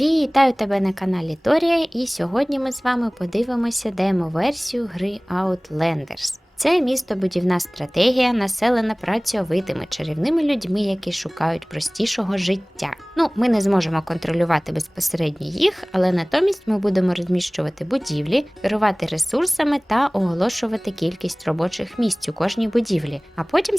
Вітаю тебе на каналі Торія, і сьогодні ми з вами подивимося демо-версію гри Outlanders. Це містобудівна стратегія, населена працьовитими чарівними людьми, які шукають простішого життя. Ну, ми не зможемо контролювати безпосередньо їх, але натомість ми будемо розміщувати будівлі, керувати ресурсами та оголошувати кількість робочих місць у кожній будівлі, а потім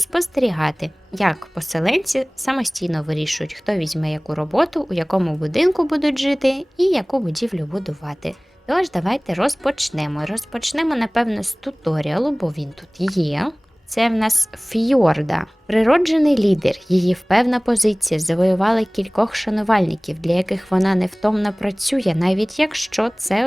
спостерігати, як поселенці самостійно вирішують, хто візьме яку роботу, у якому будинку будуть жити і яку будівлю будувати. Тож давайте розпочнемо. Розпочнемо, напевно, з туторіалу, бо він тут є. Це в нас Фьорда, природжений лідер. Її впевна позиція завоювала кількох шанувальників, для яких вона невтомно працює, навіть якщо це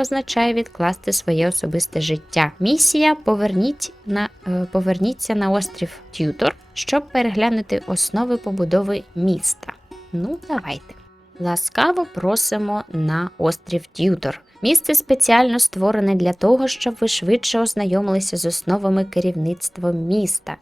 означає відкласти своє особисте життя. Місія поверніть на е, поверніться на острів Тютор, щоб переглянути основи побудови міста. Ну, давайте. Ласкаво просимо на острів Тютор. Місце спеціально створене для того, щоб ви швидше ознайомилися з основами керівництва міста.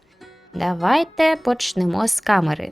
Давайте почнемо з камери.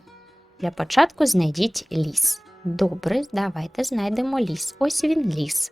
Для початку знайдіть ліс. Добре, давайте знайдемо ліс. Ось він ліс.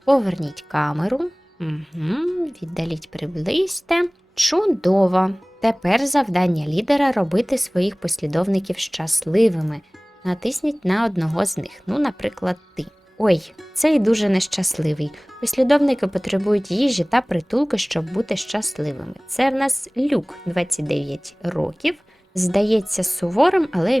Поверніть камеру. Угу, віддаліть, приблизьте. Чудово! Тепер завдання лідера робити своїх послідовників щасливими. Натисніть на одного з них, ну, наприклад, ти. Ой, цей дуже нещасливий. Послідовники потребують їжі та притулки, щоб бути щасливими. Це в нас люк 29 років. Здається суворим, але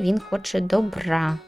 він хоче добра.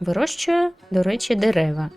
Вирощує, до речі, дерева.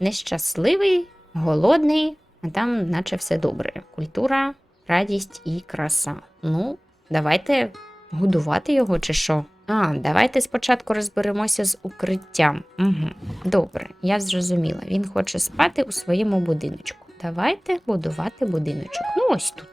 Нещасливий, голодний, а там, наче все добре. Культура, радість і краса. Ну, давайте годувати його чи що. А, давайте спочатку розберемося з укриттям. Угу. Добре, я зрозуміла. Він хоче спати у своєму будиночку. Давайте будувати будиночок. Ну, ось тут.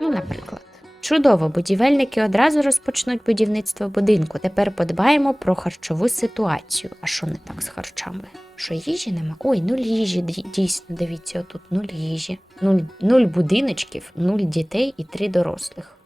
Ну, наприклад. Чудово, будівельники одразу розпочнуть будівництво будинку. Тепер подбаємо про харчову ситуацію. А що не так з харчами? Що їжі нема? Ой, нуль їжі, дійсно, дивіться, отут нуль їжі, нуль, нуль будиночків, нуль дітей і три дорослих.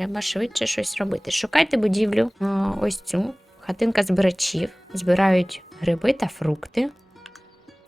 Треба швидше щось робити. Шукайте будівлю. Ось цю. Хатинка збирачів. Збирають гриби та фрукти.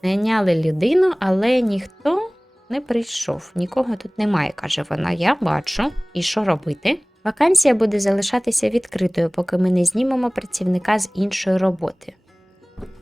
Найняли людину, але ніхто не прийшов. Нікого тут немає, каже вона. Я бачу. І що робити? Вакансія буде залишатися відкритою, поки ми не знімемо працівника з іншої роботи.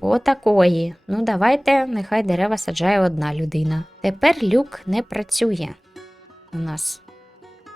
Отакої. Ну, давайте, нехай дерева саджає одна людина. Тепер люк не працює. У нас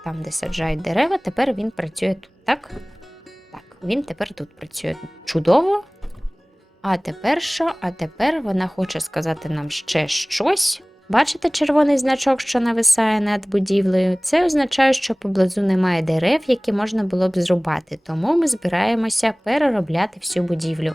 там, де саджають дерева, тепер він працює тут, так? Так, він тепер тут працює. Чудово. А тепер що? А тепер вона хоче сказати нам ще щось. Бачите червоний значок, що нависає над будівлею? Це означає, що поблизу немає дерев, які можна було б зрубати, тому ми збираємося переробляти всю будівлю.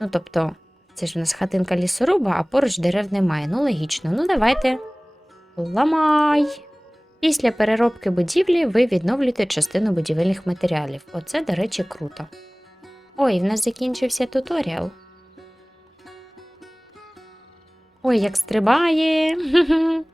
Ну, тобто, це ж в нас хатинка лісоруба, а поруч дерев немає. Ну, логічно. Ну, давайте. Ламай! Після переробки будівлі ви відновлюєте частину будівельних матеріалів. Оце, до речі, круто. Ой, в нас закінчився туторіал. Ой, як стрибає.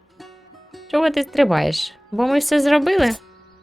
Чого ти стрибаєш? Бо ми все зробили?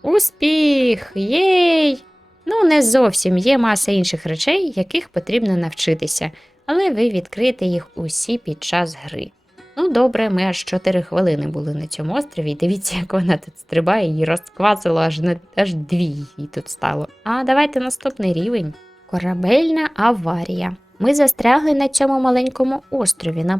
Успіх! Єй! Ну, не зовсім є маса інших речей, яких потрібно навчитися, але ви відкриєте їх усі під час гри. Ну, добре, ми аж 4 хвилини були на цьому острові, дивіться, як вона тут стрибає, її розквасило, аж на аж дві її тут стало. А давайте наступний рівень. Корабельна аварія. Ми застрягли на цьому маленькому острові. Нам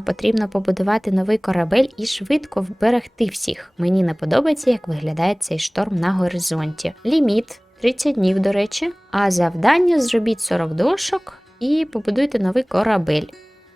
потрібно побудувати новий корабель і швидко вберегти всіх. Мені не подобається, як виглядає цей шторм на горизонті. Ліміт 30 днів, до речі. А завдання зробіть 40 дошок і побудуйте новий корабель.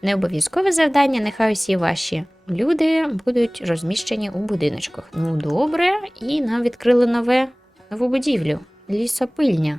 Не обов'язкове завдання, нехай усі ваші люди будуть розміщені у будиночках. Ну, добре, і нам відкрили нове, нову будівлю. Лісопильня.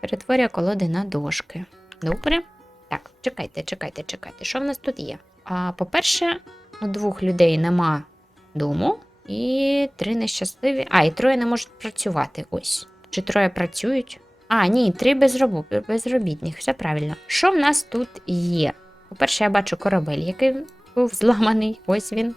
Перетворює колоди на дошки. Добре. Так, чекайте, чекайте, чекайте. Що в нас тут є? А, по-перше, у двох людей нема дому, і три нещасливі. А, і троє не можуть працювати. Ось. Чи троє працюють? А, ні, три безробітних, все правильно. Що в нас тут є? По-перше, я бачу корабель, який був зламаний. Ось він.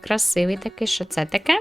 Красивий такий, що це таке?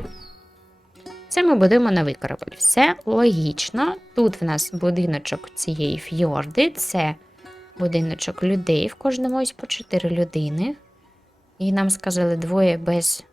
Це ми будемо новий корабель. Все логічно. Тут в нас будиночок цієї фьорди, це будиночок людей. В кожному ось по 4 людини. І нам сказали двоє без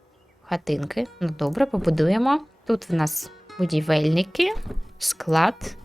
хатинки. Ну добре, побудуємо. Тут в нас будівельники, склад,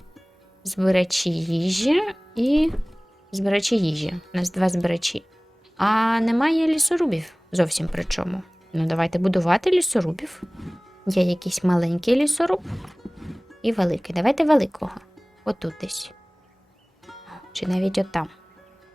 збирачі їжі і збирачі їжі. У нас два збирачі. А немає лісорубів зовсім при чому. Ну, давайте будувати лісорубів. Є якийсь маленький лісоруб і великий. Давайте великого. Отут десь. Чи навіть отам.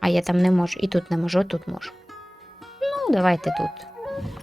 А я там не можу. І тут не можу, отут можу. Ну, давайте тут.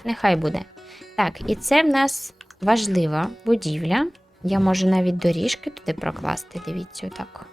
Нехай буде. Так, і це в нас важлива будівля. Я можу навіть доріжки туди прокласти. Дивіться, отак.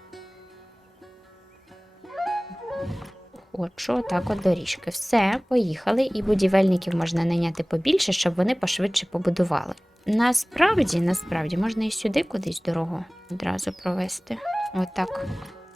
Хочу, отак от доріжки. Все, поїхали, і будівельників можна найняти побільше, щоб вони пошвидше побудували. Насправді, насправді, можна і сюди кудись дорогу одразу провести. Отак.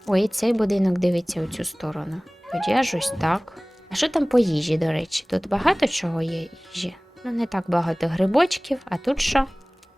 Ой, цей будинок дивиться у цю сторону. Тоді аж ось так. А що там по їжі, до речі? Тут багато чого є їжі. Ну, не так багато грибочків, а тут що?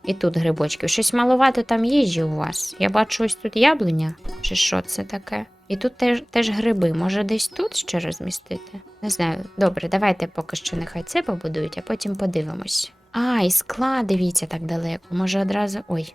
І тут грибочків. Щось маловато там їжі у вас. Я бачу ось тут яблуня, чи що це таке? І тут теж, теж гриби. Може, десь тут ще розмістити? Не знаю. Добре, давайте поки що нехай це побудують, а потім подивимось. А, і склад, дивіться так далеко. Може одразу. Ой.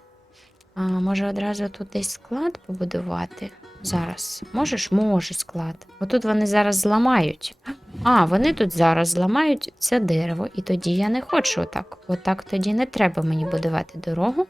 А, може одразу тут десь склад побудувати? Зараз. Можеш? Може склад. Отут вони зараз зламають. А, вони тут зараз зламають це дерево, і тоді я не хочу отак. Отак тоді не треба мені будувати дорогу.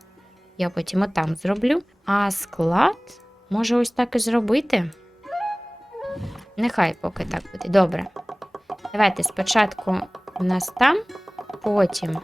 Я потім отам зроблю. А склад може ось так і зробити. Нехай поки так буде. Добре. Давайте спочатку у нас там, потім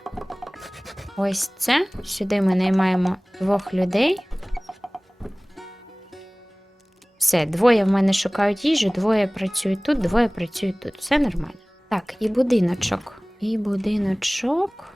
ось це. Сюди ми наймаємо двох людей. Все, двоє в мене шукають їжу, двоє працюють тут, двоє працюють тут. Все нормально. Так, і будиночок. І будиночок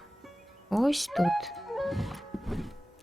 ось тут.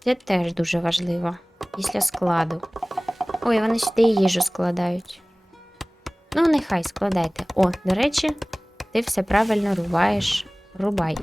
Це теж дуже важливо. Після складу. Ой, вони сюди їжу складають. Ну, нехай складайте. О, до речі, ти все правильно рубаєш. Рубай.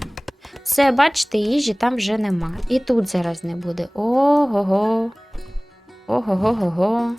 Все, бачите, їжі там вже нема. І тут зараз не буде. Ого-го. Ого-го-го-го.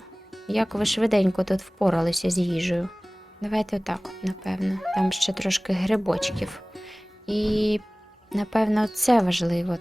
Як ви швиденько тут впоралися з їжею. Давайте отак, напевно. Там ще трошки грибочків. І, напевно, це важливо.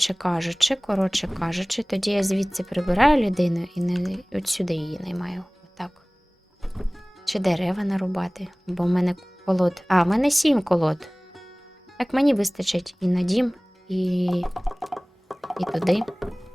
Коротше кажучи, коротше кажучи, тоді я звідси прибираю людину і не от сюди її наймаю. Отак. Чи дерева нарубати, бо в мене колод. А, в мене сім колод. Так мені вистачить і на дім, і, і туди.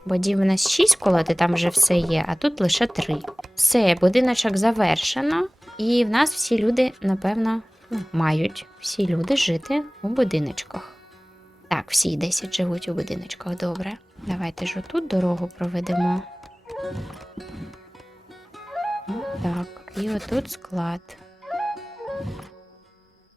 Бо дім у нас 6 колод, і там вже все є, а тут лише 3. Все, будиночок завершено. І в нас всі люди, напевно, ну, мають всі люди жити у будиночках. Так, всі 10 живуть у будиночках, добре. Давайте ж отут дорогу проведемо. Так, і отут склад.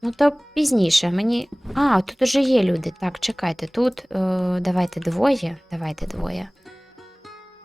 Ну, то пізніше мені. А, тут уже є люди. Так, чекайте, тут е, давайте двоє. Давайте двоє.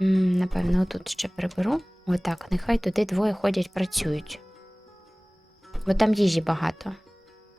М, напевно, отут ще приберу. Отак, нехай туди двоє ходять, працюють. Бо там їжі багато.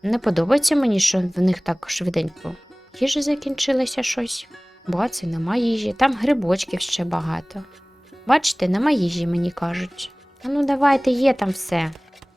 Не подобається мені, що в них так швиденько. Їжі закінчилося щось. Баці, нема їжі. Там грибочків ще багато. Бачите, нема їжі, мені кажуть. А ну давайте, є там все.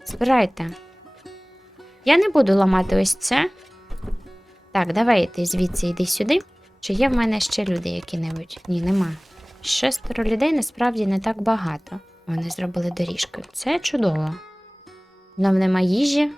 Збирайте. Я не буду ламати ось це. Так, давай ти звідси йди сюди. Чи є в мене ще люди які-небудь? Ні, нема. Шестеро людей насправді не так багато. Вони зробили доріжки. Це чудово. Нам нема їжі.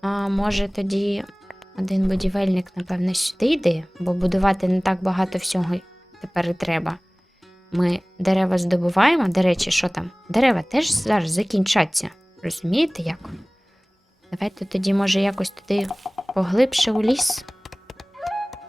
А може тоді один будівельник, напевно, сюди йде, бо будувати не так багато всього тепер і треба. Ми дерева здобуваємо. До речі, що там? Дерева теж зараз закінчаться. Розумієте як? Давайте тоді, може, якось туди поглибше у ліс.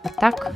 Отак.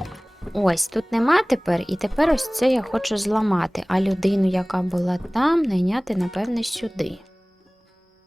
Ось, тут нема тепер, і тепер ось це я хочу зламати, а людину, яка була там, найняти, напевне, сюди.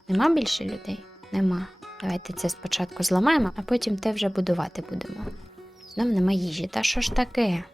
Нема більше людей? Нема. Давайте це спочатку зламаємо, а потім те вже будувати будемо. Знов нема їжі. Та що ж таке?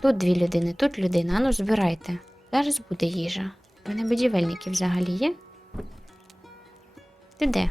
Тут дві людини, тут людина. Ану, збирайте. Зараз буде їжа. У мене будівельники взагалі є. Ти де?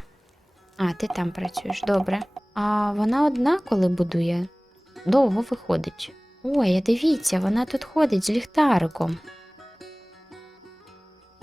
А, ти там працюєш, добре. А вона одна, коли будує, довго виходить. Ой, а дивіться, вона тут ходить з ліхтариком.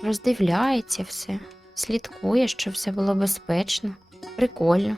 роздивляється все, слідкує, щоб все було безпечно. Прикольно.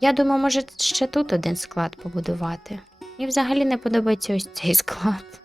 Я думаю, може ще тут один склад побудувати. Мені взагалі не подобається ось цей склад.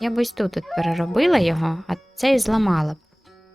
Я б ось тут от переробила його, а цей зламала б.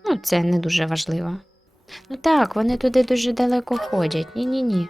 Ну, це не дуже важливо. Ну так, вони туди дуже далеко ходять. Ні-ні-ні.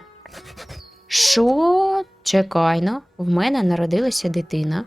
Що? Чекайно, в мене народилася дитина.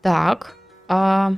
Так, а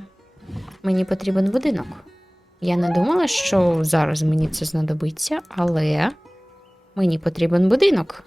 мені потрібен будинок. Я не думала, що зараз мені це знадобиться, але мені потрібен будинок.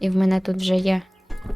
І в мене тут вже є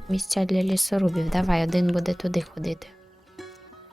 місця для лісорубів. Давай, один буде туди ходити.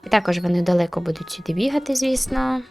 І також вони далеко будуть сюди бігати, звісно.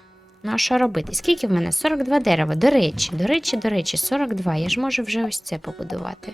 Ну, а що робити? Скільки в мене? 42 дерева. До речі, до речі, до речі, 42. Я ж можу вже ось це побудувати.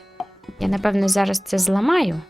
Я, напевно, зараз це зламаю.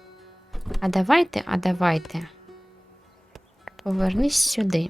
А давайте, а давайте. Повернись сюди.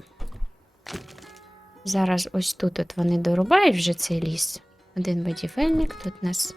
Зараз ось тут от вони дорубають вже цей ліс. Один будівельник, тут у нас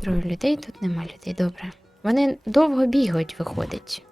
троє людей, тут нема людей. Добре. Вони довго бігають, виходить.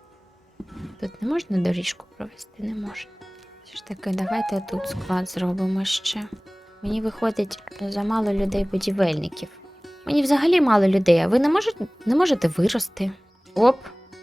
Тут не можна доріжку провести, не можна. Все ж таки, давайте тут склад зробимо ще. Мені виходить замало людей будівельників. Мені взагалі мало людей, а ви не можете, не можете вирости. Оп,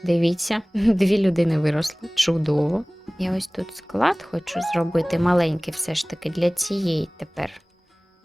дивіться, дві людини виросли. Чудово. Я ось тут склад хочу зробити маленький все ж таки для цієї тепер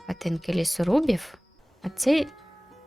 хатинки лісорубів. А цей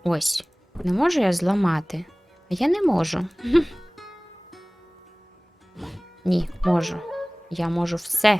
ось. Не можу я зламати. А я не можу. Ні, можу. Я можу все.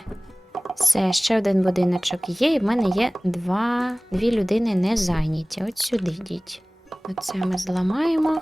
Все, ще один будиночок є, і в мене є два, дві людини не зайняті. От сюди йдіть. Оце ми зламаємо.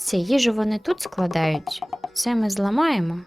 Все, їжу вони тут складають. Це ми зламаємо.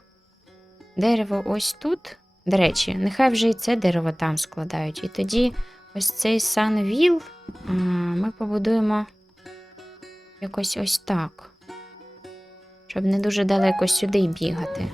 Дерево ось тут. До речі, нехай вже і це дерево там складають. І тоді ось цей санвіл ми побудуємо якось ось так. Щоб не дуже далеко сюди бігати.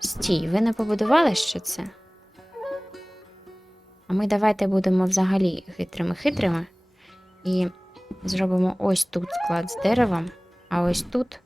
Стій, ви не побудували ще це? А ми давайте будемо взагалі хитрими-хитрими і зробимо ось тут склад з деревом, а ось тут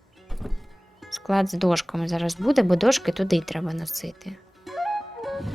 склад з дошками зараз буде, бо дошки туди треба носити.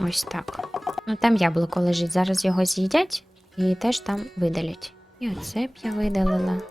Ось так. Ну там яблуко лежить. Зараз його з'їдять і теж там видалять. І оце б я видалила.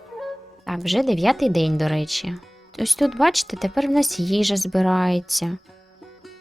Так, вже дев'ятий день, до речі. Ось тут, бачите, тепер в нас їжа збирається.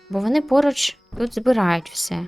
Бо вони поруч тут збирають все.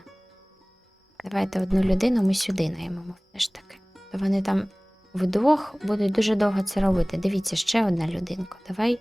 Давайте одну людину ми сюди наймемо все ж таки. То вони там вдвох будуть дуже довго це робити. Дивіться, ще одна людинка. Давай.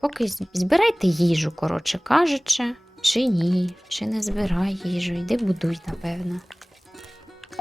Поки збирайте їжу, коротше кажучи, чи ні, чи не збирай їжу, йди будуй, напевно.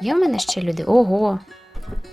Є в мене ще люди? Ого!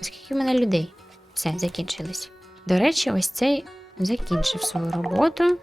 Скільки в мене людей? Все, закінчились. До речі, ось цей закінчив свою роботу.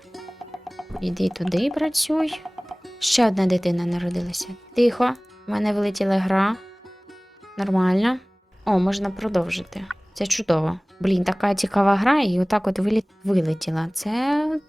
Іди туди працюй. Ще одна дитина народилася. Тихо, в мене вилетіла гра. Нормально. О, можна продовжити. Це чудово. Блін, така цікава гра, і отак от вилі... вилетіла. Це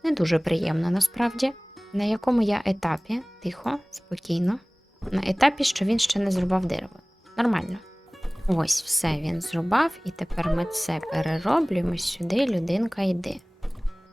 не дуже приємно насправді. На якому я етапі? Тихо, спокійно. На етапі, що він ще не зрубав дерево. Нормально. Ось, все він зрубав, і тепер ми це перероблюємо сюди, людинка йде.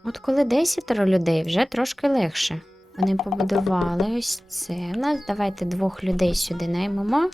От коли десятеро людей, вже трошки легше. Вони побудували ось це. У нас давайте двох людей сюди наймемо.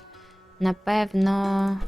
Напевно,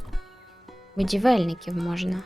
будівельників можна.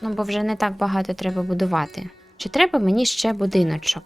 Ну, бо вже не так багато треба будувати. Чи треба мені ще будиночок?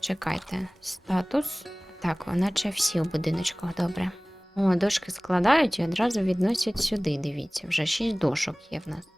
Чекайте, статус. Так, наче всі у будиночках добре. О, дошки складають і одразу відносять сюди. Дивіться, вже 6 дошок є в нас.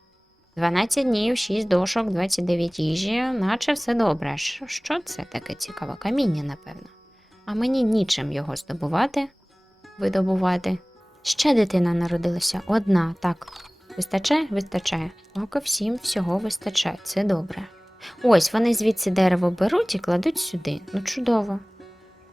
12 днів, 6 дошок, 29 їжі, наче все добре. Що, це таке цікаве? Каміння, напевно. А мені нічим його здобувати, видобувати. Ще дитина народилася одна, так. Вистачає? Вистачає. Око всім всього вистачає, це добре. Ось вони звідси дерево беруть і кладуть сюди. Ну, чудово.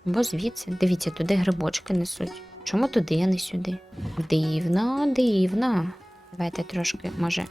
Бо звідси, дивіться, туди грибочки несуть. Чому туди, а не сюди? Дивно, дивно. Давайте трошки, може,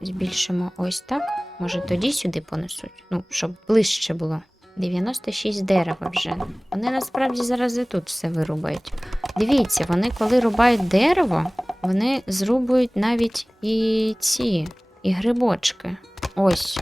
збільшимо ось так. Може, тоді сюди понесуть. Ну, щоб ближче було. 96 дерева вже. Вони насправді зараз і тут все вирубають. Дивіться, вони коли рубають дерево, вони зрубують навіть і ці, і грибочки. Ось.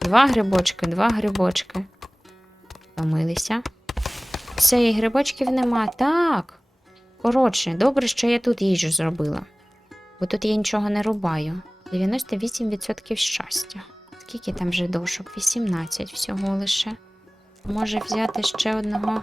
Два грибочки, два грибочки. Помилися. Все, і грибочків нема. Так. Коротше, добре, що я тут їжу зробила. Бо тут я нічого не рубаю. 98% щастя. Скільки там вже дошок? 18 всього лише. Може взяти ще одного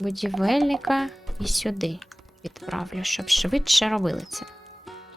будівельника і сюди відправлю, щоб швидше робили це.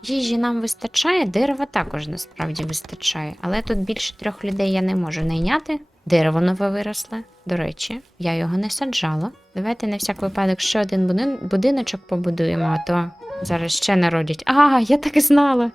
Їжі нам вистачає, дерева також насправді вистачає, але тут більше трьох людей я не можу найняти. Дерево нове виросле. До речі, я його не саджала. Давайте на всяк випадок ще один будин- будиночок побудуємо, а то зараз ще народять. А, я так і знала.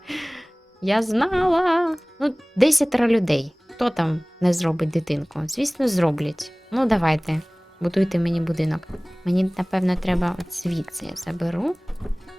Я знала. Ну, десятеро людей. Хто там не зробить дитинку? Звісно, зроблять. Ну, давайте, будуйте мені будинок. Мені, напевно, треба от звідси я заберу,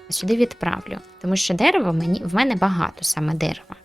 а сюди відправлю. Тому що дерева мені, в мене багато саме дерева.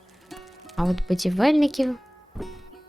А от будівельників.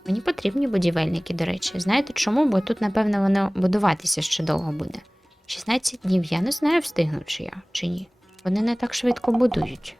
Мені потрібні будівельники, до речі. Знаєте чому? Бо тут, напевно, воно будуватися ще довго буде. 16 днів. Я не знаю, встигну чи я, чи ні. Вони не так швидко будують.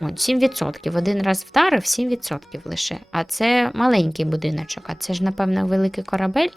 От, 7%. Один раз вдарив, 7% лише. А це маленький будиночок, а це ж, напевно, великий корабель.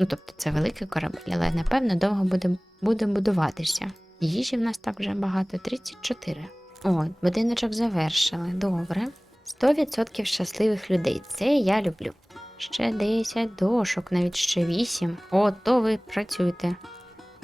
Ну, тобто, це великий корабель, але напевно довго буде, буде будуватися. Їжі в нас так вже багато 34. О, будиночок завершили. Добре. 100% щасливих людей. Це я люблю. Ще 10 дошок, навіть ще 8. О, то ви працюєте.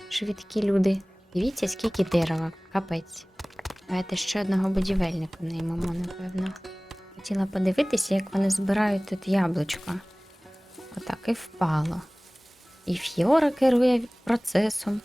Швидкі люди. Дивіться, скільки дерева. Капець. Давайте ще одного будівельника наймемо, напевно. Хотіла подивитися, як вони збирають тут яблучко. Отак і впало. І Фьора керує процесом.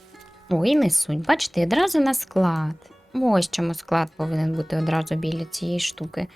Ой, несуть. Бачите, одразу на склад. Ось чому склад повинен бути одразу біля цієї штуки.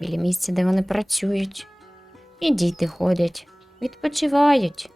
Біля місця, де вони працюють. І діти ходять, відпочивають.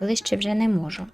Ближче вже не можу.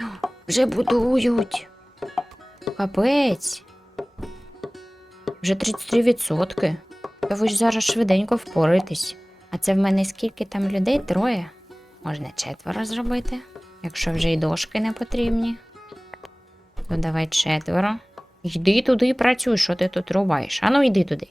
О, Вже будують. Капець. Вже 33%. То ви ж зараз швиденько впораєтесь. А це в мене скільки там людей? Троє. Можна четверо зробити, якщо вже й дошки не потрібні. То давай четверо. Йди туди і працюй, що ти тут рубаєш. Ану, йди туди.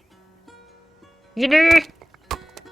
Йди.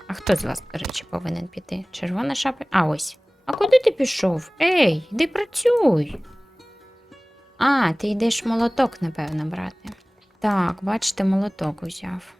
А хто з вас, до речі, повинен піти? Червона шапка? А ось. А куди ти пішов? Ей, йди працюй. А, ти йдеш молоток, напевно, брати. Так, бачите, молоток узяв.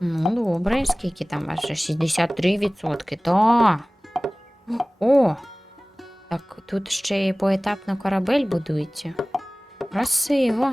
Ну, добре, скільки там ваше? 63%. Та. О! Так, тут ще й поетапно корабель будується. Красиво.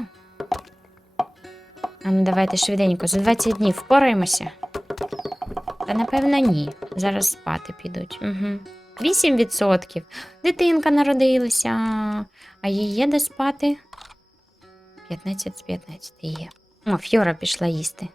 А ну давайте швиденько, за 20 днів впораємося. Та напевно ні. Зараз спати підуть. Угу. 8%. Дитинка народилася. А їй є де спати? 15 з 15 є. О, Фьора пішла їсти.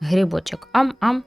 Грибочок ам-ам.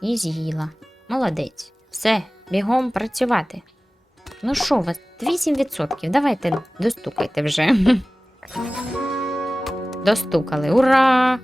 І з'їла. Молодець. Все, бігом працювати. Ну що у вас, 8%. Давайте достукайте вже. Достукали. Ура!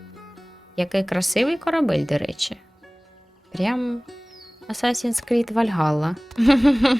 Який красивий корабель, до речі. Прям Assassin's Creed Valhalla.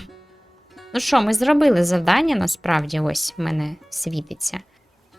ну що, ми зробили завдання, насправді, ось в мене світиться.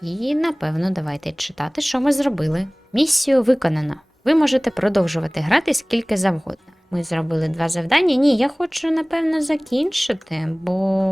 І, напевно, давайте читати, що ми зробили. Місію виконано. Ви можете продовжувати грати скільки завгодно. Ми зробили два завдання. Ні, я хочу, напевно, закінчити, бо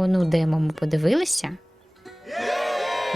ну, демо ми подивилися.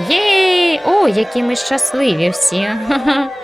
Єй! О, які ми щасливі всі!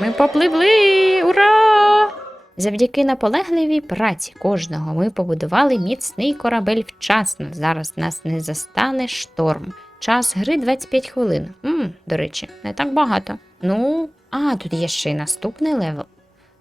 Ми попливли! Ура! Завдяки наполегливій праці кожного ми побудували міцний корабель вчасно. Зараз нас не застане шторм. Час гри 25 хвилин. М, до речі, не так багато. Ну, а, тут є ще й наступний левел.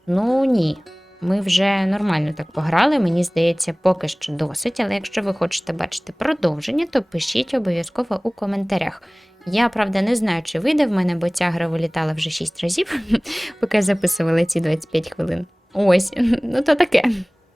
Ну ні. Ми вже нормально так пограли, мені здається, поки що досить, але якщо ви хочете бачити продовження, то пишіть обов'язково у коментарях. Я, правда, не знаю, чи вийде в мене, бо ця гра вилітала вже 6 разів, поки записувала ці 25 хвилин. Ось, ну то таке.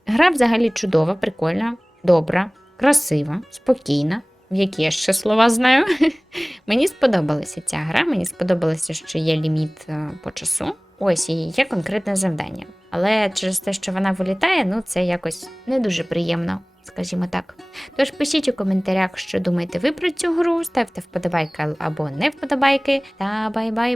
Гра взагалі чудова, прикольна, добра, красива, спокійна. В які я ще слова знаю. мені сподобалася ця гра, мені сподобалося, що є ліміт е, по часу. Ось і є конкретне завдання. Але через те, що вона вилітає, ну це якось не дуже приємно, скажімо так. Тож пишіть у коментарях, що думаєте ви про цю гру, ставте вподобайки або не вподобайки. Та бай-бай,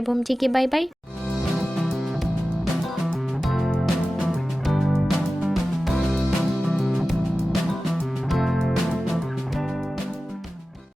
бум-тікі, бай-бай.